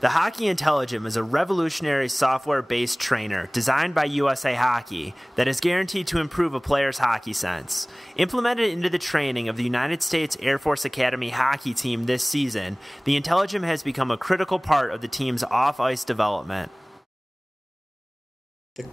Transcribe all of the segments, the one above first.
The Hockey IntelliGym is a revolutionary software based trainer designed by USA Hockey that is guaranteed to improve a player's hockey sense. Implemented into the training of the United States Air Force Academy hockey team this season, the IntelliGym has become a critical part of the team's off ice development.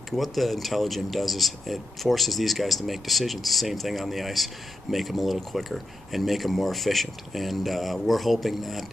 What the IntelliGym does is it forces these guys to make decisions. The same thing on the ice, make them a little quicker and make them more efficient. And uh, we're hoping that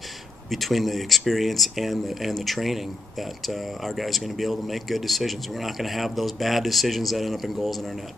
between the experience and the and the training that uh, our guys are going to be able to make good decisions. We're not going to have those bad decisions that end up in goals in our net.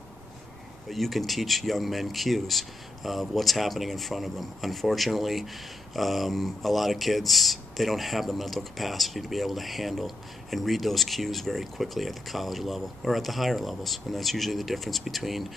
But you can teach young men cues of what's happening in front of them. Unfortunately, um, a lot of kids they don't have the mental capacity to be able to handle and read those cues very quickly at the college level or at the higher levels, and that's usually the difference between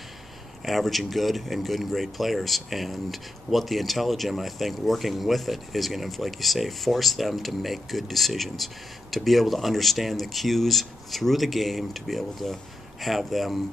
average and good and good and great players. And what the IntelliGym, I think, working with it is going to, like you say, force them to make good decisions, to be able to understand the cues through the game, to be able to have them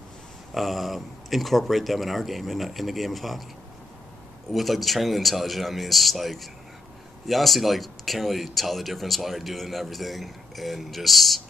uh, incorporate them in our game, in, in the game of hockey. With like the training IntelliGym, I mean, it's just like you honestly like can't really tell the difference while you're doing everything, and just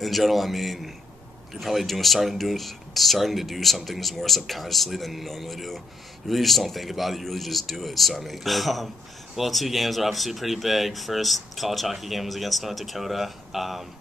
in general, I mean, you're probably doing starting to do starting to do some things more subconsciously than you normally do. You really just don't think about it. You really just do it. So I mean, um, well, two games were obviously pretty big. First college hockey game was against North Dakota. Um,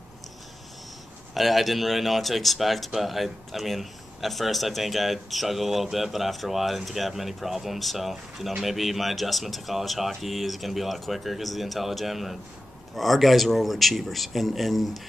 I, I didn't really know what to expect, but I I mean. At first, I think I struggled a little bit, but after a while, I didn't think I had many problems. So, you know, maybe my adjustment to college hockey is going to be a lot quicker because of the IntelliGym. Or... Our guys are overachievers, and and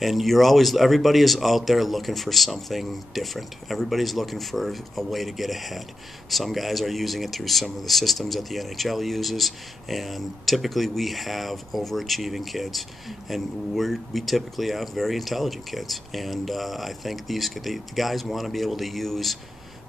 and you're always everybody is out there looking for something different. Everybody's looking for a way to get ahead. Some guys are using it through some of the systems that the nhl uses and typically we have overachieving kids. And we're, we typically have very intelligent kids. And uh, i think these the, the guys want to be able to use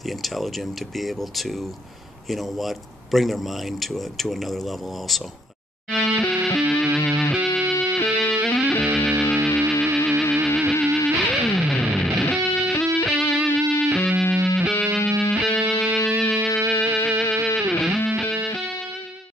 the IntelliGym to be able to you know what bring their mind to a, to another level also